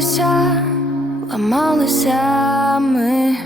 ламалися, ламалися ми,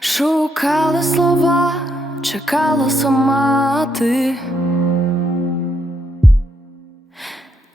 шукали слова, чекала сама ти.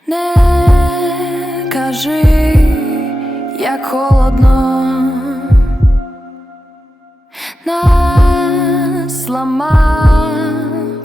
Не кажи, як холодно. Нас зламав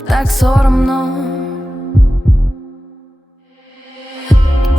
так соромно.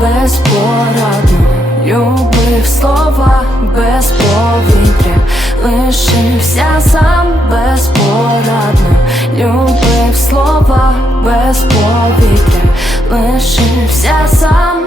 Безпорадно любив слова, без повітря, лишився сам безпорадно, любив слова, без повітря, лишився сам.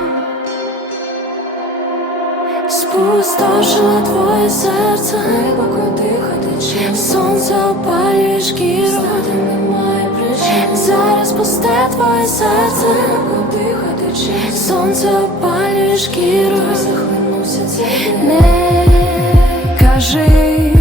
Спустошило твоє серце, глибоко дихати чим? Сонце опалює пусте твоє серце, дихати чи Сонце опалює шкіру, захлинувся Не кажи,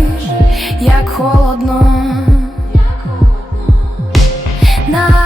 як холодно. Нас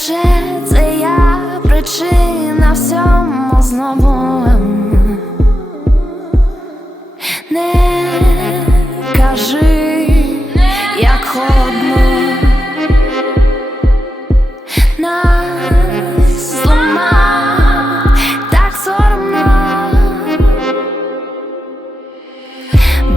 Невже це я причина всьому знову? Не кажи, як холодно нас зламав так соромно.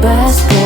Безпорадно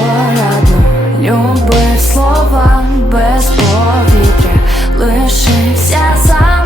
любив слова, без повітря, лишився сам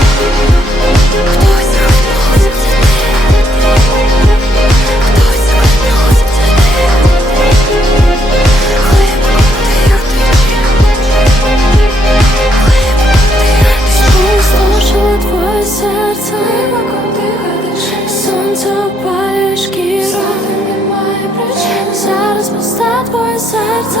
серце,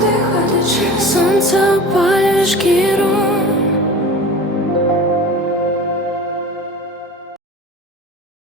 дихати Сонце палює шкіру